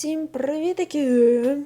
Всім привітики!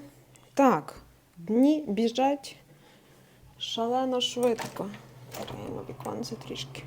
Так, дні біжать шалено швидко. Тримаємо віконце трішки.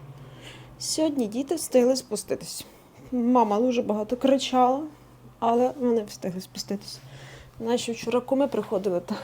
Сьогодні діти встигли спуститись. Мама дуже багато кричала, але вони встигли спуститись. Наші вчора куми приходили, та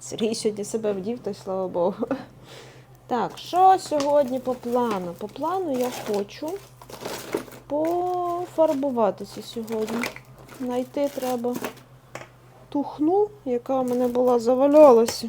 Сергій сьогодні себе вдів, то й слава Богу. Так, що сьогодні по плану? По плану я хочу пофарбуватися сьогодні. Найти треба ту хну, яка в мене була завалялася.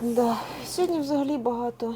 Да. Сьогодні взагалі багато,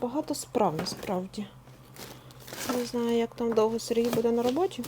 багато справ насправді. Не знаю, як там довго Сергій буде на роботі.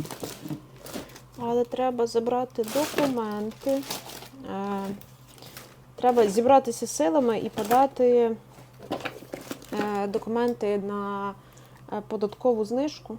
Але треба забрати документи. Е, треба зібратися силами і подати е, документи на е, податкову знижку.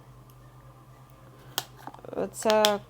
Це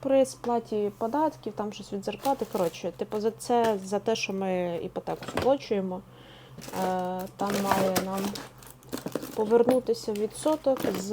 при сплаті податків, там щось від зарплати. Коротше, типу, за це за те, що ми іпотеку сплачуємо, е, там має нам повернутися відсоток з,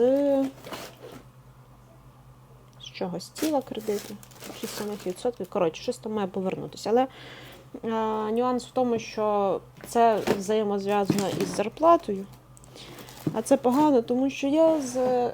з чого? З тіла кредиту, чи з самих відсотків. Коротше, щось там має повернутися. Але е, нюанс в тому, що це взаємозв'язано із зарплатою. А це погано, тому що я з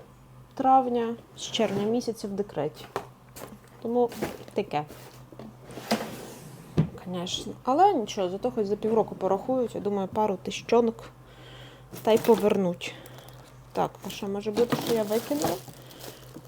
травня, з червня місяця в декреті. Тому таке. Звісно. Але нічого, зато хоч за півроку порахують, я думаю, пару тисячонок та й повернуть. Так, а що може бути, що я викинула?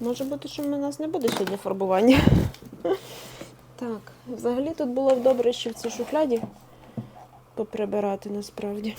Може бути, що в нас не буде сьогодні фарбування. Так, взагалі тут було б добре ще в цій шухляді поприбирати насправді.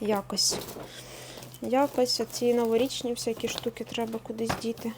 Якось. Якось ці новорічні всякі штуки треба кудись діти.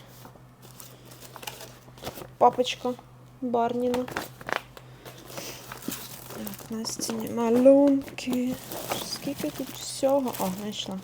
Папочка Барніна. Так, на стіні малюнки. Скільки тут всього? О, знайшла.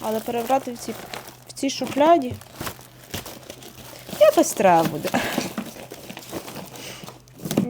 Але перебрати в ці, в цій шухляді якось треба буде.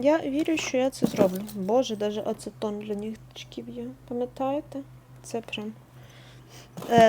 Я вірю, що я це зроблю. Боже, навіть ацетон для нігтичків є. Пам'ятаєте? Це прям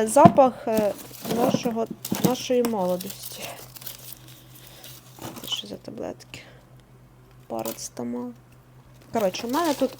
запах е, нашого, нашої молодості. Це що за таблетки? Парацетамол. Коротше, у мене тут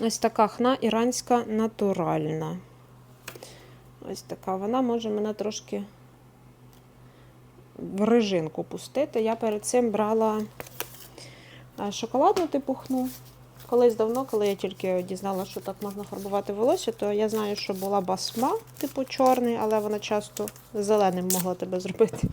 ось така хна іранська натуральна. Ось така. Вона може мене трошки в режинку пустити. Я перед цим брала е, шоколадну типу хну. Колись давно, коли я тільки дізналася, що так можна фарбувати волосся, то я знаю, що була басма, типу чорний, але вона часто зеленим могла тебе зробити.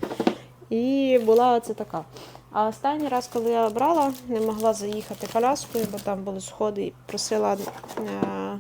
І була оце така. А останній раз, коли я брала, не могла заїхати коляскою, бо там були сходи і просила е,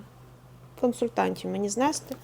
консультантів мені знести.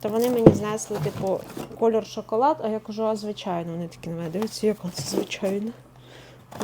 То вони мені знесли, типу, кольор шоколад, а я кажу, а звичайно. Вони такі на мене дивляться, як це звичайно.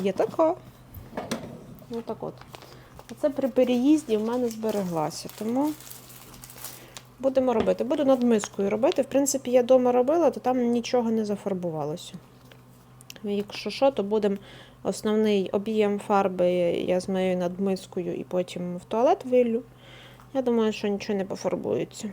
Є така. Ну так от. Оце при переїзді в мене збереглася, тому будемо робити. Буду над мискою робити. В принципі, я вдома робила, то там нічого не зафарбувалося. Якщо що, то будемо основний об'єм фарби я змию над мискою і потім в туалет виллю. Я думаю, що нічого не пофарбується.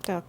Так.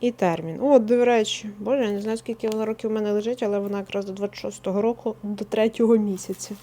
І термін. О, до речі, боже, я не знаю, скільки вона років у мене лежить, але вона якраз до 26-го року, до 3-го місяця.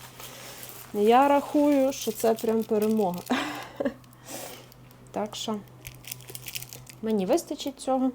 Я рахую, що це прям перемога. Так що мені вистачить цього.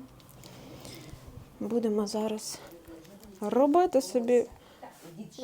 Будемо зараз робити собі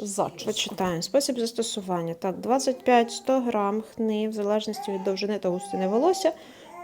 зач. Почитаємо. Спосіб застосування. Так, 25-100 грам хни, в залежності від довжини та густини волосся,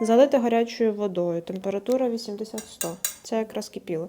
залити гарячою водою. Температура 80-100. Це якраз кипіло.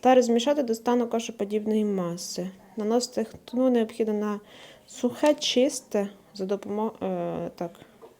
Та розмішати до стану кашоподібної маси. Наносити хну необхідно на сухе, чисте за допомогою е, так,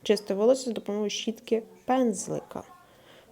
чисте волосся за допомогою щітки пензлика.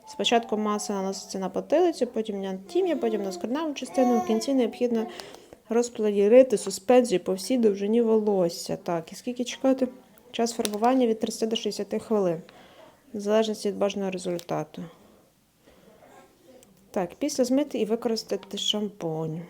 Спочатку маса наноситься на потилицю, потім на тім'я, потім на скорневу частину. В кінці необхідно розплодірити суспензію по всій довжині волосся. Так, і скільки чекати? Час фарбування від 30 до 60 хвилин, в залежності від бажаного результату. Так, після змити і використати шампунь.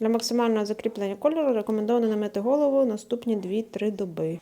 Для максимального закріплення кольору рекомендовано намити голову наступні 2-3 доби.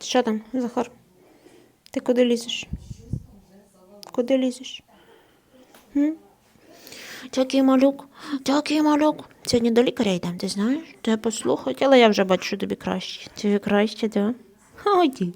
Що там, Захар? Ти куди лізеш? Куди лізеш? М? такий малюк, такий малюк. Сьогодні до лікаря йдемо, ти знаєш? Тебе послухати, але я вже бачу, тобі краще. Тобі краще. Ой, ти.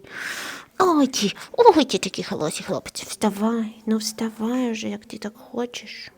Ой, ти такий холосий хлопець. Вставай, ну вставай вже, як ти так хочеш.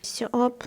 Все, оп,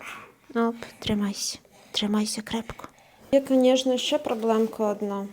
оп, тримайся. Тримайся крепко. Є, звісно, ще проблемка одна.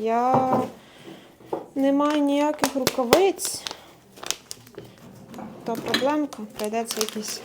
Я не маю ніяких рукавиць. То проблемка. Прийдеться якісь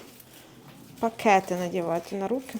пакети надівати на руки.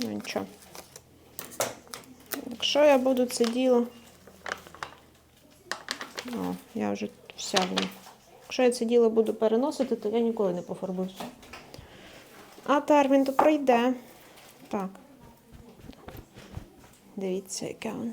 Ну нічого. Якщо я буду це діло. О, я вже вся в. Якщо я це діло буду переносити, то я ніколи не пофарбуюся. А термін то пройде. Так. Дивіться, яке воно.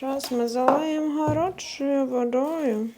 Зараз ми залаємо гарячою водою.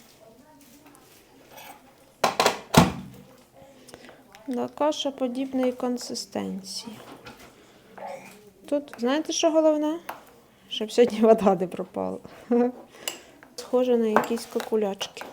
До каша подібної консистенції. Тут, знаєте, що головне? Щоб сьогодні вода не пропала. Схоже на якісь какулячки.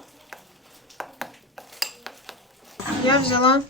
Я взяла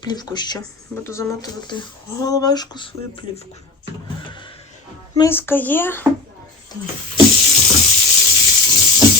плівку ще. Буду замотувати головешку свою плівку. Миска є.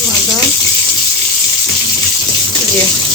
Вода. Є.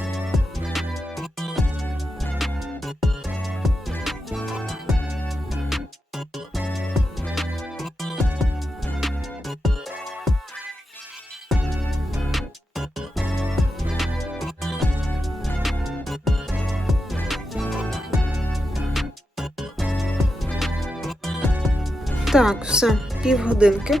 Так, все, півгодинки.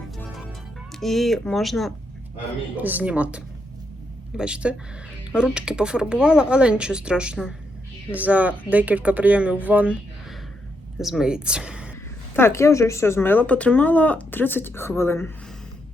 І можна знімати. Бачите, ручки пофарбувала, але нічого страшного. За декілька прийомів ван змиється. Так, я вже все змила, потримала 30 хвилин.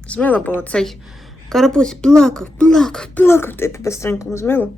Змила, бо цей карапусь плакав, плакав, плакав. Я тебе стренькому змила.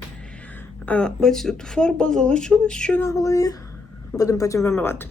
Бачите, тут фарба залишилась ще на голові. Будемо потім вимивати.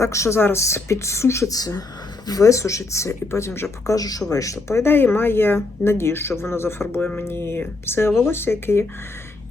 Так що зараз підсушиться, висушиться і потім вже покажу, що вийшло. По ідеї, має надію, що воно зафарбує мені все волосся, яке є.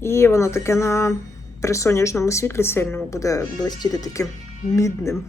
І воно таке на при сонячному світлі сильному буде блистіти таким мідним.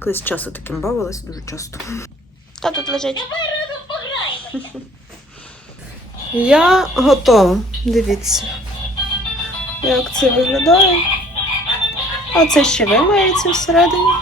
Колись часу таким бавилась дуже часто. Хто тут лежить? Я готова. Дивіться, як це виглядає. А це ще вимається всередині.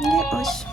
І ось.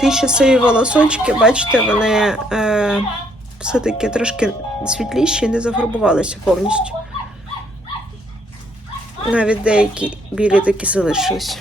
Ті щасливі волосочки, бачите, вони е, все-таки трошки світліші і не зафарбувалися повністю. Навіть деякі білі такі залишились.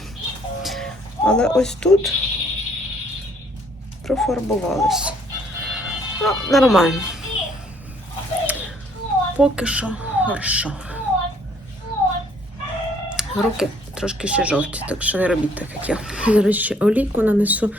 Але ось тут профарбувалися. Ну, нормально. Поки що хорошо. Руки трошки ще жовті, так що не робіть так, як я. Зараз ще олійку нанесу.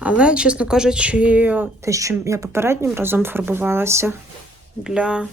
Але, чесно кажучи, те, що я попереднім разом фарбувалася для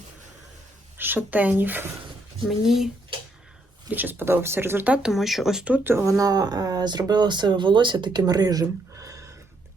шатенів, мені більше сподобався результат, тому що ось тут воно е, зробило своє волосся таким рижим.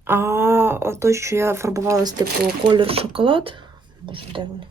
А то, що я фарбувалася типу колір шоколад, боже, де воно?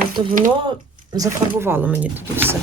Е, то воно зафарбувало мені тоді все.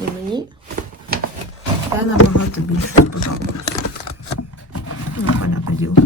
І мені це набагато більше подобалося. Ну, понятне діло.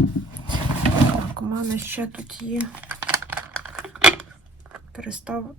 Так, у мене ще тут є. Перестав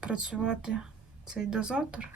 працювати цей дозатор.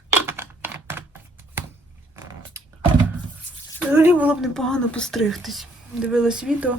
Взагалі було б непогано постригтись. Дивилась відео.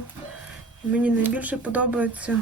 І мені найбільше подобається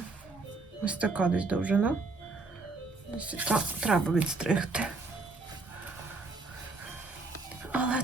ось така десь довжина. Десь так треба відстригти.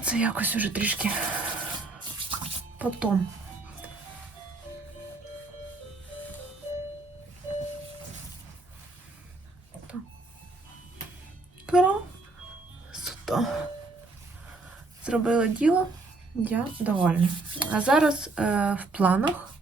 Це якось уже трішки потом. Так. Красота. Зробила діло. Я довольна. А зараз е, в планах.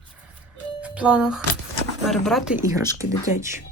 В планах перебрати іграшки дитячі.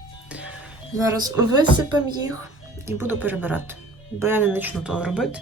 Зараз висипемо їх і буду перебирати. Бо я не почну того робити.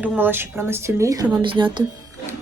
Думала ще про настільні ігри вам зняти,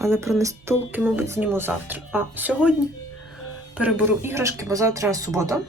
але про настолки, мабуть, зніму завтра. А сьогодні переберу іграшки, бо завтра субота.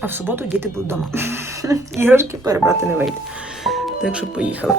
А в суботу діти будуть вдома. Іграшки перебрати не вийде. Так що поїхали.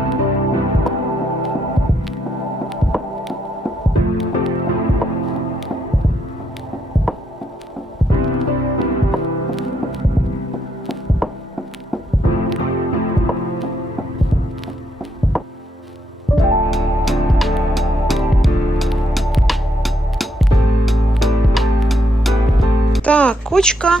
Так, кучка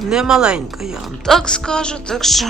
не маленька, я вам так скажу. Так що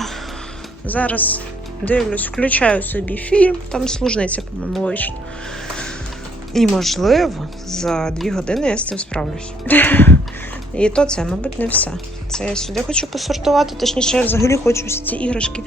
зараз дивлюсь, включаю собі фільм, там служниця, по-моєму, вийшла. І, можливо, за дві години я з цим справлюсь. І то це, мабуть, не все. Це я сюди хочу посортувати, точніше, я взагалі хочу всі ці іграшки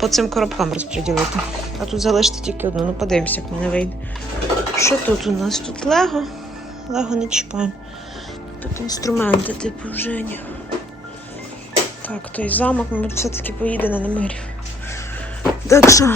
по цим коробкам розподілити. А тут залишити тільки одну. Ну, подивимося, як мене вийде. Що тут у нас? Тут Лего. Лего не чіпаємо. Тут інструменти, типу Жені. Так, той замок, мабуть, все-таки поїде на намирів. Так що,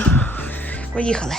поїхали.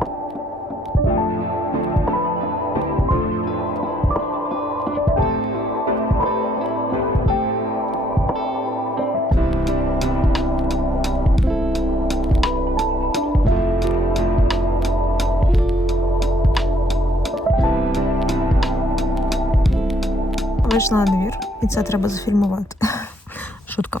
Вийшла на двір, і це треба зафільмувати. Шутка.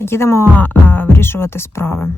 Їдемо е, вирішувати справи.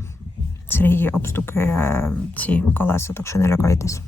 Сергій обстукує е, ці колеса, так що не лякайтесь.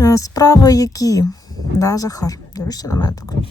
Е, справи які? Да, Захар? Дивишся на мене так?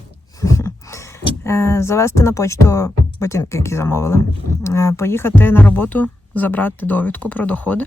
Е, завести на почту ботинки, які замовили. Е, поїхати на роботу, забрати довідку про доходи.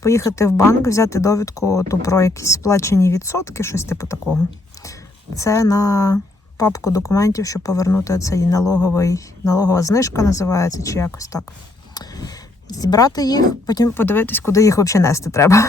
Поїхати в банк, взяти довідку ту про якісь сплачені відсотки, щось типу такого. Це на папку документів, щоб повернути цей налоговий, налогова знижка називається, чи якось так. Зібрати їх, потім подивитись, куди їх взагалі нести треба.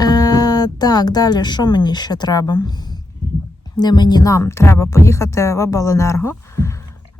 Е, так, далі, що мені ще треба? Не мені, нам треба поїхати в Обленерго,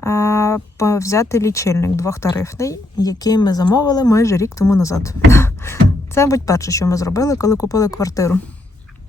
е, взяти лічильник двохтарифний, який ми замовили майже рік тому назад. Це, мабуть, перше, що ми зробили, коли купили квартиру.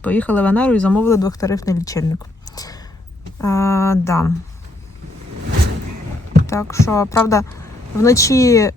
Поїхали в Енеру і замовили двохтарифний лічильник. А, да. Так що, правда, вночі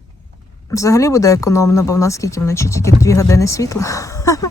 взагалі буде економно, бо в нас скільки вночі тільки 2 години світла.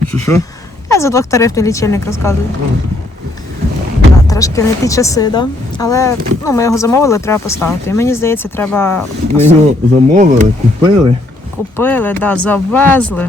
Що що? Я за двохтарифний лічильник розказую. Да, трошки не ті часи, да? але ну, ми його замовили, треба поставити. І мені здається, треба Ми його замовили, купили. купили, да, завезли.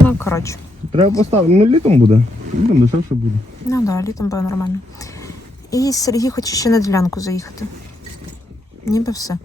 Ну, коротше. Треба поставити. Ну літом буде. Літом дешевше буде. Ну да, літом буде нормально. І Сергій хоче ще на ділянку заїхати. Ніби все.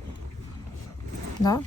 Да?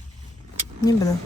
Ніби да.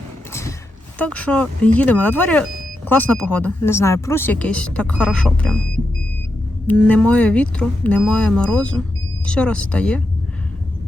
Так що їдемо. На дворі класна погода. Не знаю, плюс якийсь, так хорошо прям. Немає вітру, немає морозу. Все розстає.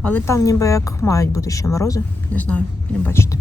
Але там ніби як мають бути ще морози. Не знаю, не бачите.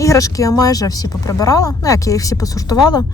Іграшки я майже всі поприбирала. Ну, як я їх всі посортувала.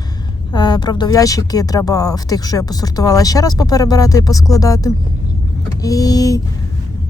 Е, Правда, в ящики треба в тих, що я посортувала, ще раз поперебирати і поскладати. І,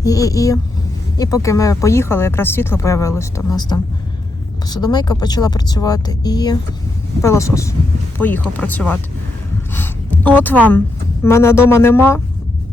і, і, і, І поки ми поїхали, якраз світло появилось, то в нас там посудомийка почала працювати і пилосос поїхав працювати. От вам. Мене вдома нема,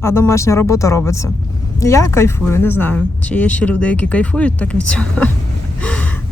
а домашня робота робиться. Я кайфую, не знаю, чи є ще люди, які кайфують так від цього.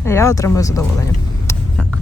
А я отримую задоволення. Так.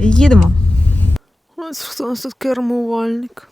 Їдемо. Ось хто у нас тут кермувальник.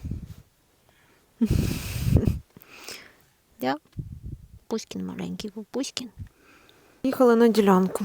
Да? Пуськін маленький був Пуськін. Їхали на ділянку.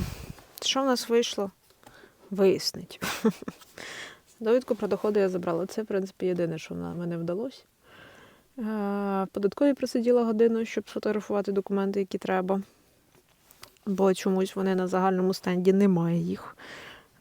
Що в нас вийшло? Вияснить. Довідку про доходи я забрала. Це, в принципі, єдине, що на мене вдалося. Е, в Податкові просиділа годину, щоб сфотографувати документи, які треба. Бо чомусь вони на загальному стенді немає їх.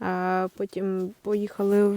Е, Потім поїхали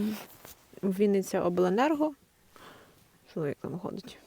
в Вінниця Обленерго. Як там ходить?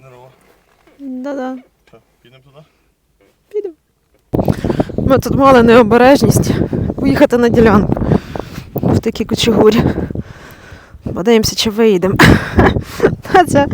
Здорово. Да-да. Що, підемо туди? Підемо. Ми тут мали необережність поїхати на ділянку в такій кучугурі. Подивимося, чи виїдемо. Та ця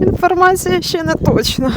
інформація ще не точна.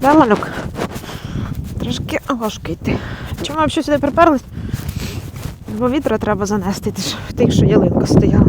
Да, малюк? Трошки важко йти. Чому ми взагалі сюди приперлись? Бо вітра треба занести, ти ж тих, що ялинка стояла.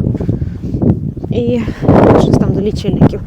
І щось там до лічильників.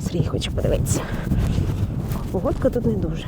Сергій хоче подивитися. Погодка тут не дуже.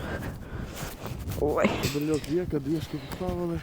Ой, Бельок є, кадішки поставили.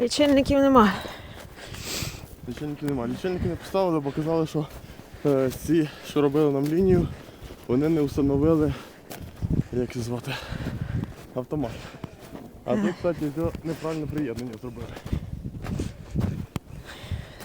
лічильників нема. Лічильників немає. Лічильники не поставили, бо казали, що е, ці, що робили нам лінію, вони не встановили, як це звати, автомат. А тут, кстати, неправильне приєднання зробили.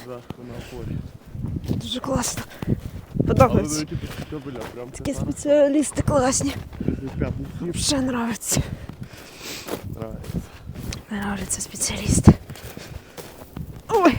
За, на опорі. Дуже класно. Подобається. такі спеціалісти класні. П'ятниці. Вже нравиться. Нравляться спеціалісти. Ой.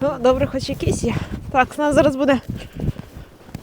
Ну, добре, хоч якісь є. Так, у нас зараз буде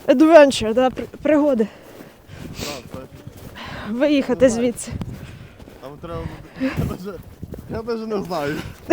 adventure, да, пригоди. Виїхати звідси. Там треба буде. Я даже не знаю.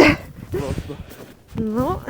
Просто. Ну,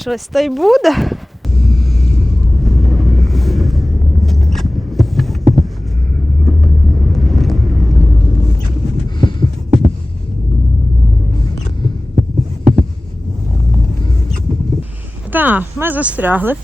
щось то й буде. Так, ми застрягли.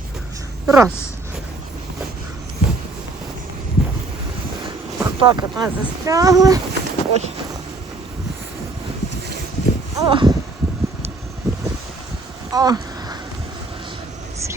Раз. Так, от ми застрягли. Ой. О. О.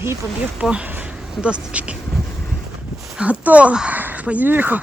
Сергій побіг по досточки. Готово. Поїхав.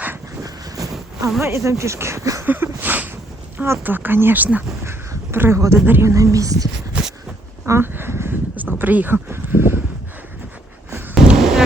А ми йдемо пішки. Ото, звісно, пригоди на рівному місці. А, знов приїхав.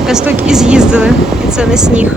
Якось так і з'їздили, і це не сніг.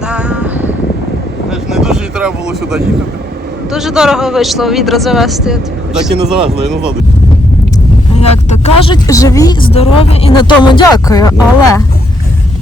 Да. Не дуже і треба було сюди їхати. Дуже дорого вийшло відра завести. Так і не завезли, і назад. Як то кажуть, живі, здорові і на тому дякую. Але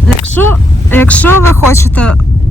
якщо, якщо ви хочете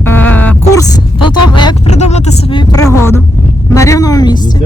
е, курс по тому, як придумати собі пригоду на рівному місці,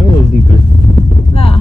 да.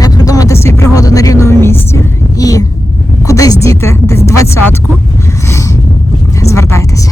як придумати собі пригоду на рівному місці і кудись діти десь двадцятку, звертайтеся.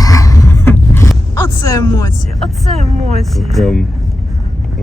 Оце емоції, оце емоції.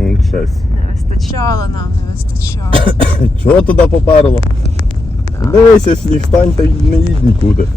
Щось. Не вистачало нам, не вистачало. Чого туди поперло? Дивися, сніг, стань та й не їдь нікуди.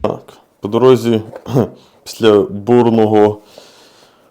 Так, по дорозі після бурного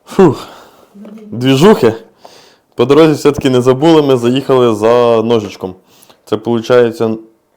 фух, двіжухи. По дорозі все-таки не забули, ми заїхали за ножичком. Це виходить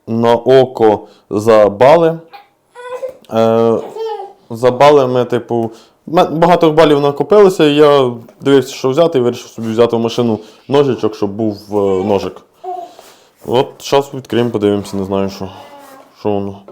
на око за бали. Е, за бали ми, типу, багато балів накопилося, і я дивився, що взяти, і вирішив собі взяти в машину ножичок, щоб був е, ножик. От зараз відкриємо, подивимося, не знаю, що, що воно.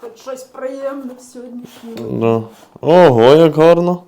Хоч щось приємне сьогоднішнє. Да. Ого, як гарно.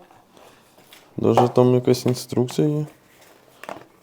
Даже там якась инструкция есть.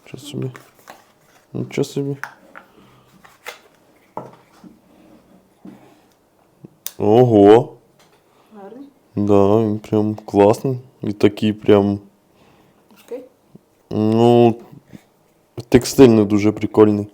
Що себе. Ну, Нічого себе? Ого! Гарний? Да, прям класний. И такие прям. Важкий? Ну. текстильный дуже прикольный.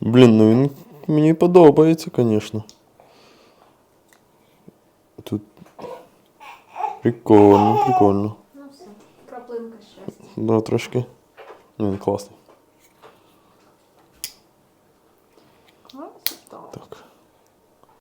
Блин, ну він мені подобається, конечно. Тут прикольно, прикольно. Да, трошки. Він класний.